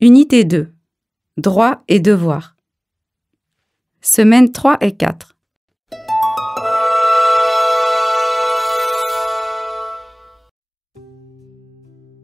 Unité 2. Droits et devoirs. Semaine 3 et 4.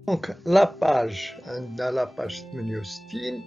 دونك لاباج عندنا لاباج 68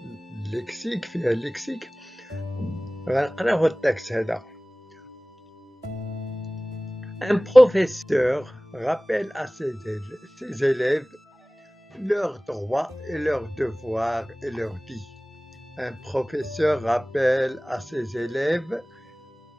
الليكسيك فيها الليكسيك غنقراو التكست هذا Un professeur rappelle à ses élèves, ses élèves leurs droits et leurs devoirs et leur dit Un professeur rappelle à ses élèves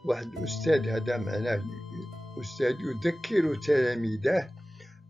واحد الأستاذ هذا معناه أستاذ يذكر تلاميذه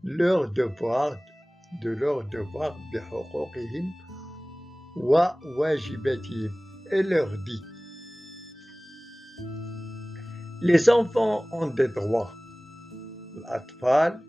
leurs devoirs de leurs devoirs بحقوقهم وواجباتهم et leur dit Les enfants ont des droits الأطفال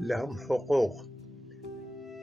لهم حقوق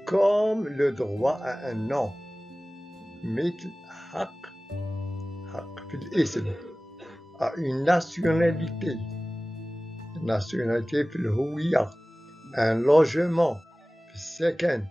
comme le droit à un nom. Mithl haq, haq fil ism, à une nationalité, nationalité fil un logement, fil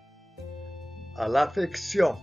à l'affection,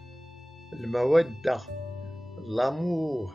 le mawadda, l'amour,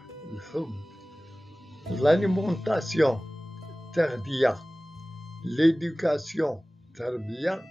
l'alimentation, terdia, l'éducation, terdia,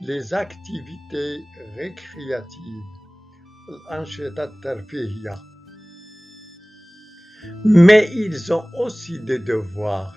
les activités récréatives. Mais ils ont aussi des devoirs.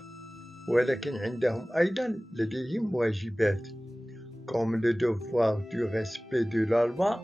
Comme le devoir du respect de la loi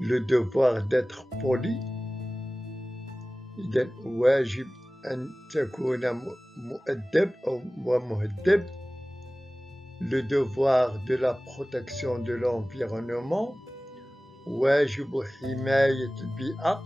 le devoir d'être poli أن تكون مؤدب أو ومهذب le devoir de la protection de l'environnement واجب حماية البيئة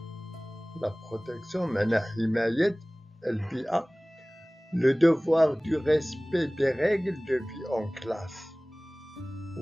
la protection معنى حماية البيئة le devoir du respect des règles de vie en classe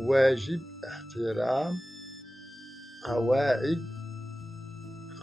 واجب احترام قواعد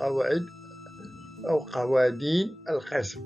قواعد أو قوانين القسم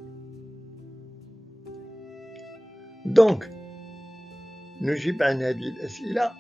دونك نجيب عن هذه الأسئلة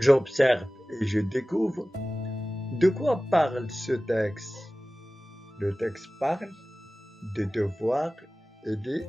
J'observe et je découvre de quoi parle ce texte. Le texte parle des devoirs et des,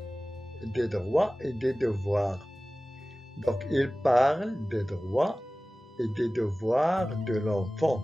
des droits et des devoirs. Donc il parle des droits et des devoirs de l'enfant.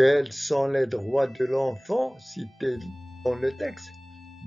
Quels sont les droits de l'enfant cités dans le texte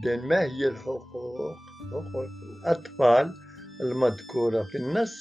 ما هي الحقوق حقوق الأطفال المذكورة في النص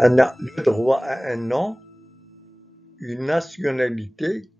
أن le droit à un nom, une nationalité,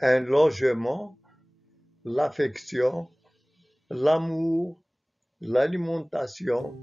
un logement, l'affection, l'amour, l'alimentation,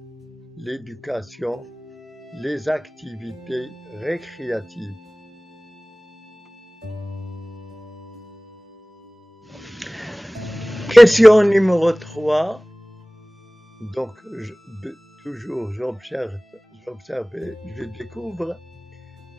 l'éducation, les activités récréatives. Question numéro 3. Donc, je, toujours, j'observe, j'observe et je découvre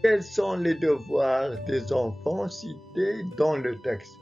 quels sont les devoirs des enfants cités dans le texte.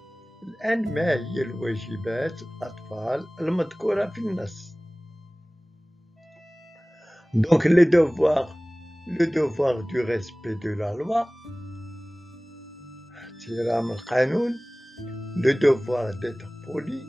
الآن ما هي الواجبات الأطفال المذكورة في النص Donc les devoirs, le devoir du respect de la loi, le devoir d'être poli,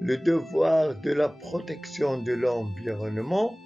le devoir de la protection de l'environnement,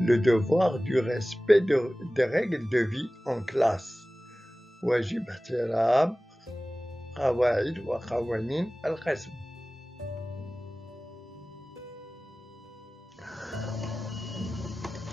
le devoir du respect des règles de vie en classe. واجب احترام قواعد وقوانين القسم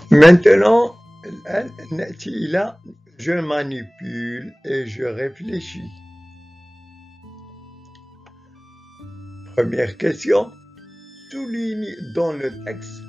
Maintenant, الآن نأتي إلى je manipule et je réfléchis. Première question, souligne dans le texte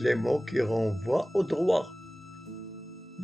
les mots qui renvoient au droit.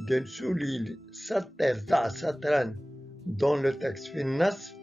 إذا souligne سطر ضع سطرا dans le texte في النص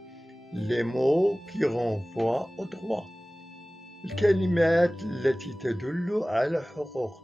les mots qui renvoient au droit. الكلمات التي تدل على حقوق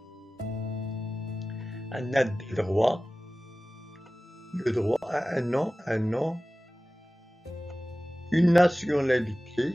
On a des droits. Le droit à un nom, un nom. Une nationalité,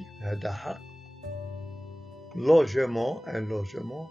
logement, un logement,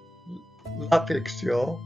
l'affection,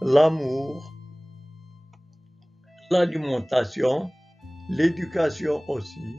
l'amour, l'alimentation, l'éducation aussi,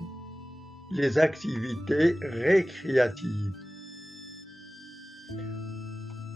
les activités récréatives.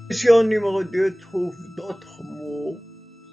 Question numéro 2 trouve d'autres mots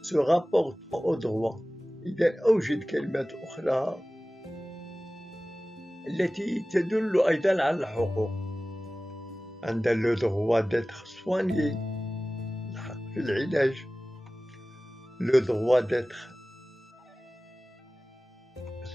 se rapportant au droit. إذا أوجد كلمات أخرى التي تدل أيضا على الحقوق عند le droit d'être soigné الحق في العلاج le droit d'être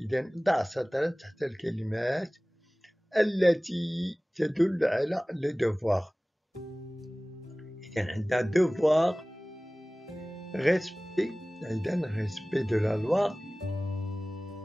إذا ضع سطرا تحت الكلمات التي تدل على لي دوفوار إذا عندنا دوفوار respect إذا respect de la loi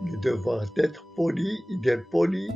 le devoir d'être poli, d'être poli,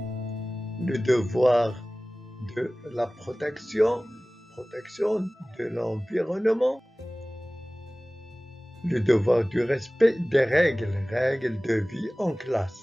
le devoir de la protection, protection de l'environnement, le devoir du respect des règles, règles de vie en classe.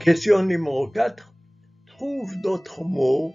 Question numéro 4. Trouve d'autres mots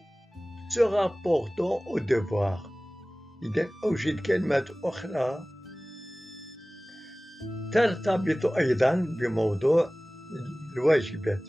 se rapportant au devoir. إذا أوجد كلمات أخرى ترتبط أيضا بموضوع الواجبات.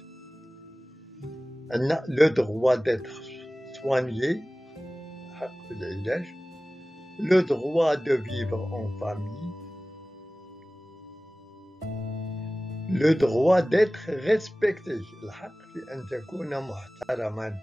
عندنا لو droit d'être soigné حق العلاج le droit de vivre en famille, le droit d'être respecté الحق في أن تكون محترما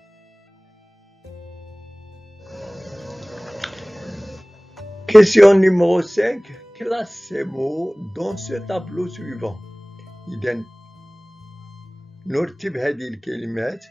Question numéro 5 classe ces mots dans ce tableau suivant إذا نرتب هذه الكلمات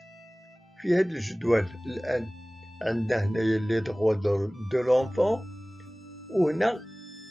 في هذا الجدول الآن عندنا هنايا لي droits de l'enfant وهنا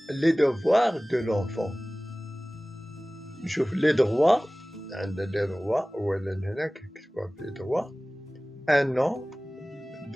لي devoirs de l'enfant نشوف لي droits عندنا لي droits أولا هنا كنكتبوها لي droits un nom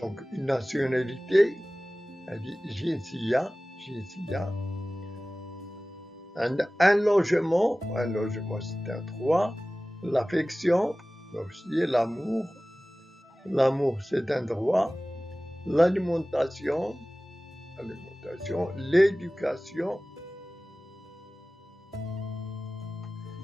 donc une nationalité هذه جنسية جنسية عندنا un logement un logement c'est un droit l'affection donc c'est l'amour l'amour c'est un droit l'alimentation l'alimentation, l'éducation,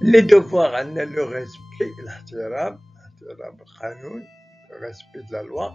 les devoirs, le respect, le respect de la loi,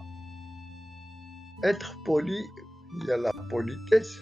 être poli, il y a la politesse,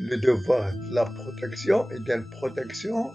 le devoir de la protection, et de la protection,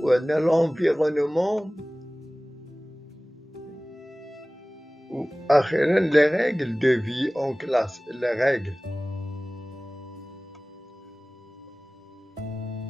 on a l'environnement, les règles de vie en classe les règles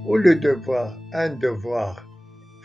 ou le devoir un devoir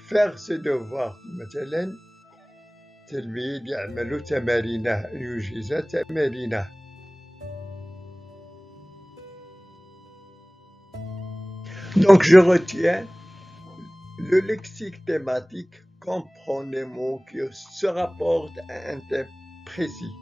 faire ce devoir مثلا تلميذ يعمل تمارينه يجيز تمارينه Donc je retiens le lexique thématique comprend les mots qui se rapportent à un thème précis.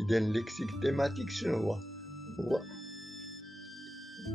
إذا اللكسيك تيماتيك شنو هو؟ هو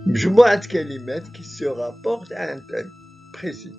مجموعة كلمات qui se rapportent à un thème précis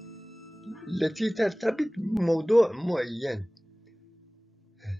التي ترتبط بموضوع معين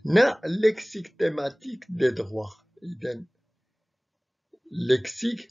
هنا اللكسيك تيماتيك دي دروا إذا لكسيك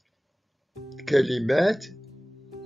كلمات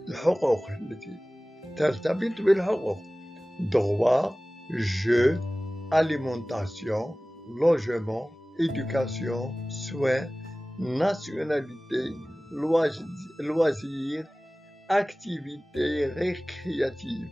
الحقوق التي ترتبط بالحقوق droit, jeu, alimentation, logement, éducation, soins, nationalité, loisirs, activités récréatives.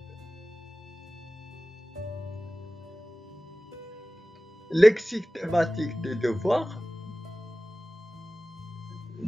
Lexique thématique des devoirs,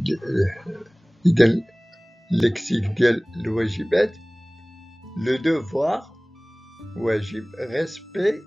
euh, lexique de le devoir, respect.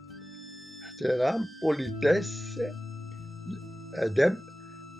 Politesse,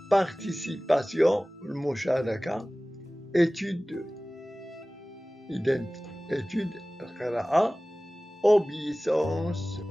participation, étude, étude, obéissance.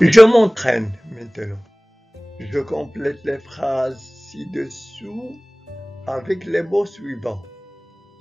Je m'entraîne maintenant. Je complète les phrases ci-dessous avec les mots suivants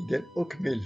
del Okmil.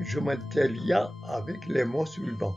Je m'interlia avec les mots suivants.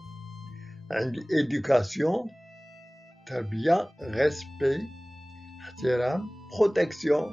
Éducation, tabia, respect, protection,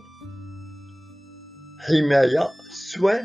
soin,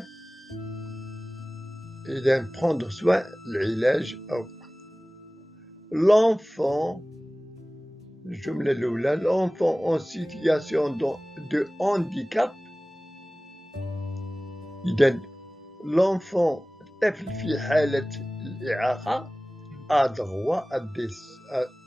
et d'en prendre soin. L'enfant, je me l'enfant en situation de handicap إذا l'enfant الطفل في حالة الإعاقة a droit à des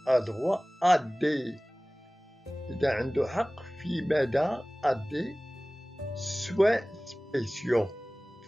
a droit à des إذا عنده حق في مدى à des soins spéciaux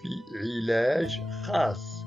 في علاج خاص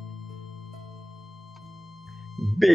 B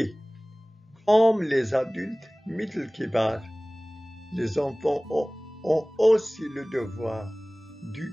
comme les adultes مثل الكبار les enfants ont, ont aussi le devoir du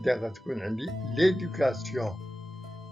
إذا غتكون عندي l'éducation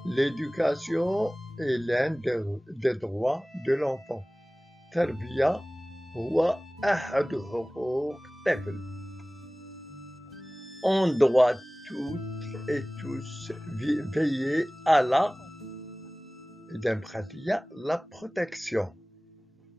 l'éducation est l'un des, des droits de l'enfant التربية هو أحد حقوق الطفل on doit toutes et tous veiller à la إذا بقات هي la protection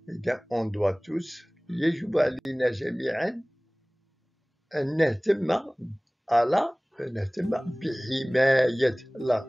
إذا on doit tous يجب علينا جميعا أن نهتم على la,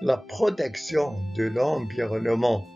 la protection de l'environnement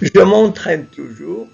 je m'entraîne toujours.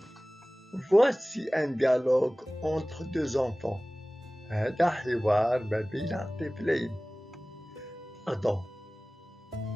Voici un dialogue entre deux enfants. Attends,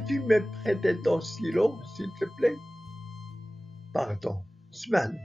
tu me prêtes ton stylo, s'il te plaît? pardon, Sman,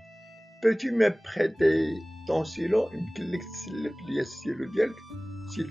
peux-tu me prêter ton stylo, une clique s'il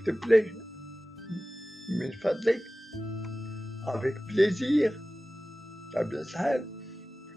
te plaît, Milfadlik Avec plaisir,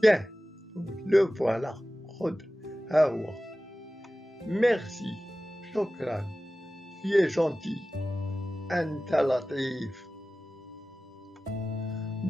Bien, le voilà, Rod Hawa. Merci, Chokran, tu es gentil, Antalatif.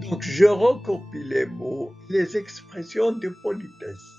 Donc je recopie les mots, les expressions de politesse.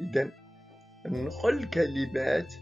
إذا نقول كلمات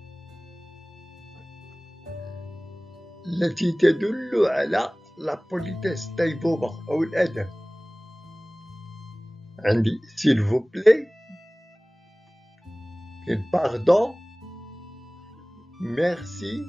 التي تدل على لا بوليتيس طيبوبة أو الأدب عندي s'il vous plaît pardon merci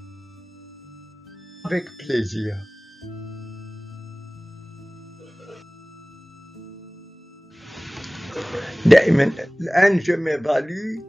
avec plaisir دائما الآن je m'évalue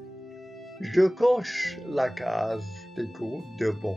je coche la case d'écoute de bon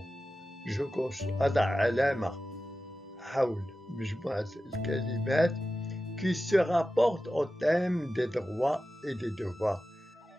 je coche أضع علامة حول مجموعة الكلمات qui se rapportent au thème des droits et des devoirs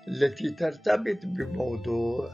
التي ترتبط بموضوع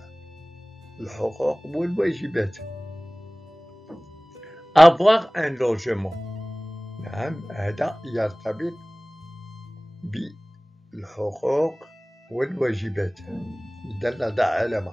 الحقوق والواجبات avoir un logement نعم هذا يرتبط بالحقوق والواجبات إذا نضع علامة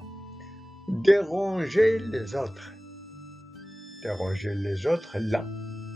déranger les autres déranger les autres là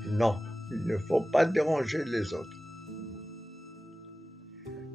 non il ne faut pas déranger les autres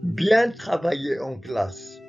bien travailler en classe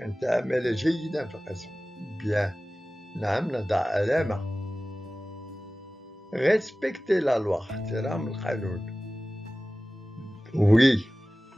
أنت تعمل جيدا في القسم bien نعم نضع علامة Respecter la loi. Oui,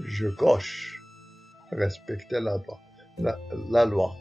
je coche. Respecter la loi. La, loi.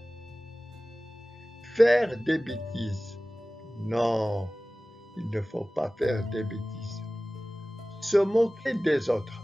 Faire des bêtises. Non, il ne faut pas faire des bêtises. Se moquer des autres.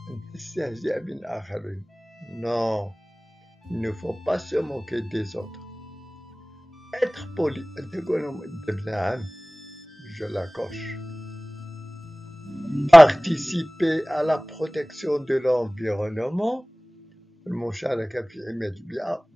Non, il ne faut pas se moquer des autres. Être poli. Je la coche participer à la protection de l'environnement. Mon chat du bien. Ah,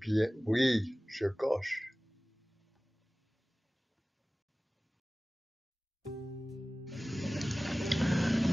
bien, oui, je coche.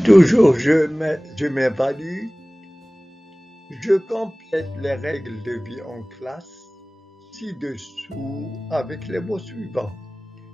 Toujours je m'évalue, je complète les règles de vie en classe ci-dessous avec les mots suivants.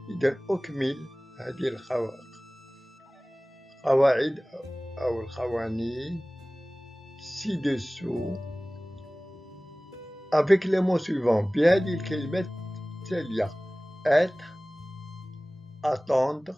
Il donne القواعد أو القوانين ci-dessous avec les mots suivants بهذه الكلمات التالية être attendre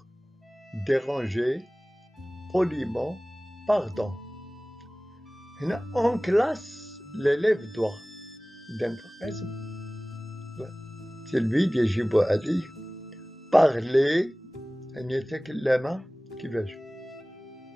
déranger poliment pardon en classe l'élève doit c'est lui qui يجب عليه parler أن يتكلم كيفاش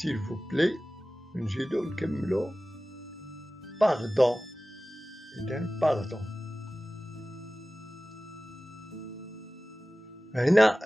سيل فو بلي نجيدو نكملو باردون إذا باردون هنا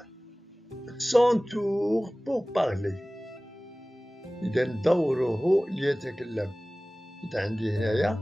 son tour pour parler إذا دوره ليتكلم عندي هنايا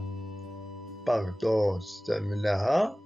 باردون استعملها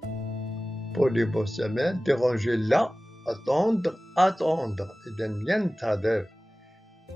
بوليبو استعمل ديرونجي لا attendre attendre إذا ينتظر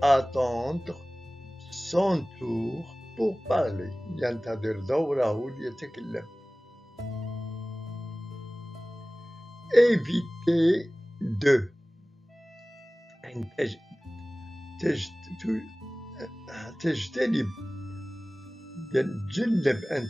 attendre son tour pour parler ينتظر دوره ليتكلم éviter de تجتنب تجنب أنت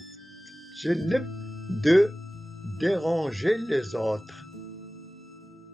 تجنب de déranger les autres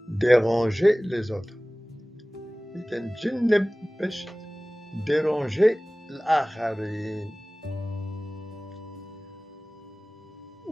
déranger les autres تجنب باش déranger الآخرين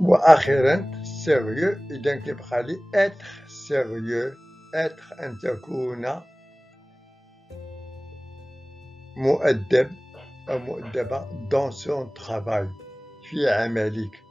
وأخيرا sérieux إذا كيبقى لي être sérieux être أن تكون مؤدب أو مؤدبة dans son travail في عملك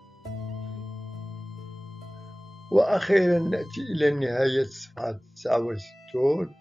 وأخيرا نأتي إلى نهاية صفحة 69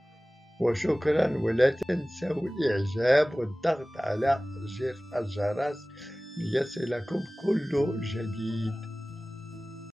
وشكرا ولا تنسوا الإعجاب والضغط على زر الجرس ليصلكم كل جديد.